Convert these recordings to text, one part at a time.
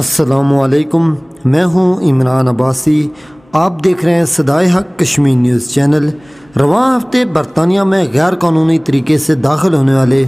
असलकुम मैं हूँ इमरान अब्बासी। आप देख रहे हैं सदाए हक कश्मीर न्यूज़ चैनल। रवा हफ़्ते बरतानिया में गैर कानूनी तरीके से दाखिल होने वाले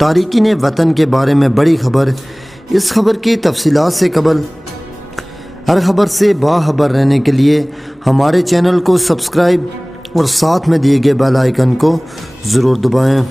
तारकिन वतन के बारे में बड़ी खबर। इस खबर की तफसीत से कबल। हर खबर से बाखबर रहने के लिए हमारे चैनल को सब्सक्राइब और साथ में दिए गए बेल आइकन को ज़रूर दबाएँ।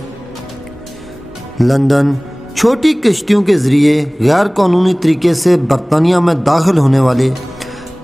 लंदन छोटी किश्तियों के ज़रिए गैर कानूनी तरीके से बरतानिया में दाखिल होने वाले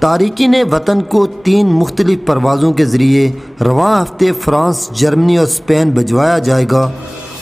तारकिन वतन को तीन मुख्तलिफ़ परवाज़ों के ज़रिए रवा हफ़्ते फ्रांस जर्मनी और स्पेन भिजवाया जाएगा।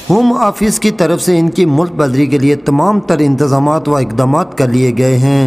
होम ऑफ़िस की तरफ़ से इनकी मुल्क बदरी के लिए तमाम तर इंतज़ाम व इकदाम कर लिए गए हैं।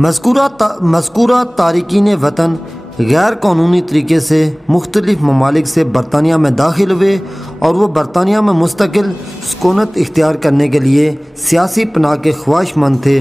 मस्कूरा ता, मस्कूरा तारकिन वतन गैर कानूनी तरीके से मुख्तलिफ़ ममालिक से बरतानिया में दाखिल हुए और वह बरतानिया में मुस्तकिल सकूनत इख्तियार करने के लिए सियासी पनाह के ख्वाहिशमंद थे।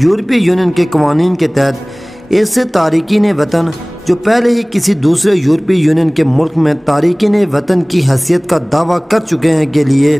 यूरोपीय यूनियन के कवानीन के तहत ऐसे तारकिन वतन जो पहले ही किसी दूसरे यूरोपीय यूनियन के मुल्क में तारकिन वतन की हैसियत का दावा कर चुके हैं के लिए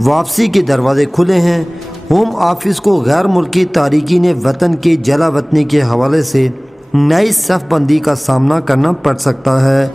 वापसी के दरवाजे खुले हैं। होम ऑफ़िस को गैर मुल्की तारकिन वतन की जला वतनी के हवाले से नई सफ़बंदी का सामना करना पड़ सकता है।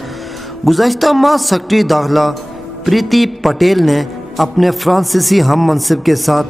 गुजशत माह सेक्रटरी दाखिला प्रीति पटेल ने अपने फ्रांसीसी हम मनसब के साथ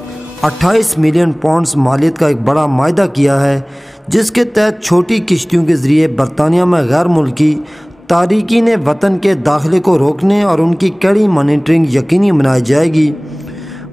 28 मिलियन पाउंड्स मालियत का एक बड़ा माहा किया है, जिसके तहत छोटी किश्तियों के ज़रिए बरतानिया में गैर मुल्की तारकिन वतन के दाखिले को रोकने और उनकी कड़ी मॉनिटरिंग यकीनी बनाई जाएगी।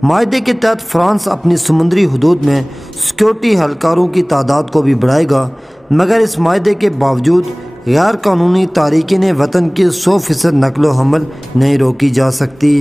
माहे के तहत फ्रांस अपनी समुद्री हदूद में सिक्योरिटी हलकारों की तादाद को भी बढ़ाएगा, मगर इस माहे के बावजूद गैर कानूनी तारकिन वतन की सौ फ़ीसद नकलो हमल नहीं रोकी जा सकती।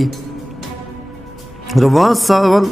रवान सावल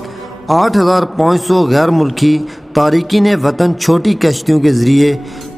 आठ हज़ार पाँच सौ गैर मुल्की तारकिन वतन छोटी कश्तियों के ज़रिए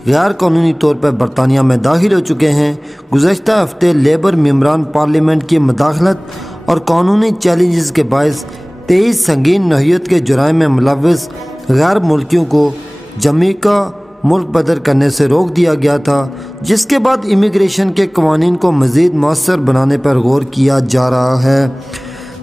गैर कानूनी तौर पर बरतानिया में दाखिल हो चुके हैं। गुजशत हफ़्ते लेबर मम्बरान पार्लियामेंट की मदाखलत और कानूनी चैलेंजेस के बायस तेईस संगीन नोहियत के जुराम में मुलविस गैर मुल्कियों को जमीका मुल्क बदर करने से रोक दिया गया था, जिसके बाद इमिग्रेशन के कवानीन को मज़ीद मौसर बनाने पर गौर किया जा रहा है।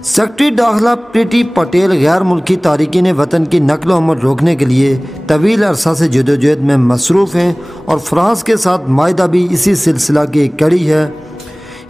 सेक्रटरी दाखिला प्रीति पटेल गैर मुल्की तारकिन वतन की नकल अमल रोकने के लिए तवील अरसा से जदोजहद में मसरूफ़ हैं और फ्रांस के साथ माहा भी इसी सिलसिला की एक कड़ी है।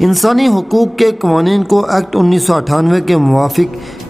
इंसानी हकूक़ के कवानीन को एक्ट उन्नीस सौ अठानवे के मुआफ़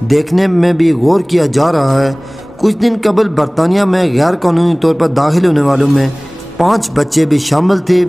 देखने में भी गौर किया जा रहा है। कुछ दिन कबल बरतानिया में गैर कानूनी तौर पर दाखिल होने वालों में पाँच बच्चे भी शामिल थे,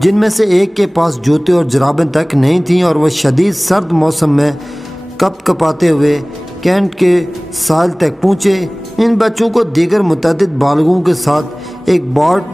जिनमें से एक के पास जूते और जराबें तक नहीं थीं और वह शदीद सर्द मौसम में कप कपाते हुए कैंट के साल तक पहुँचे। इन बच्चों को दीगर मुतद बालगों के साथ एक बॉर्ड,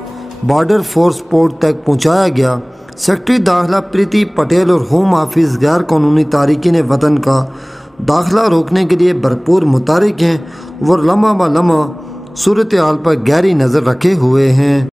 बॉर्डर फोर्स पोर्ट तक पहुँचाया गया। सेक्रटरी दाखिला प्रीति पटेल और होम ऑफ़िस गैर कानूनी तारकिन वतन का दाखिला रोकने के लिए भरपूर मुतारक हैं और लम्हा ब लम्हा सूरत हाल पर गहरी नज़र रखे हुए हैं।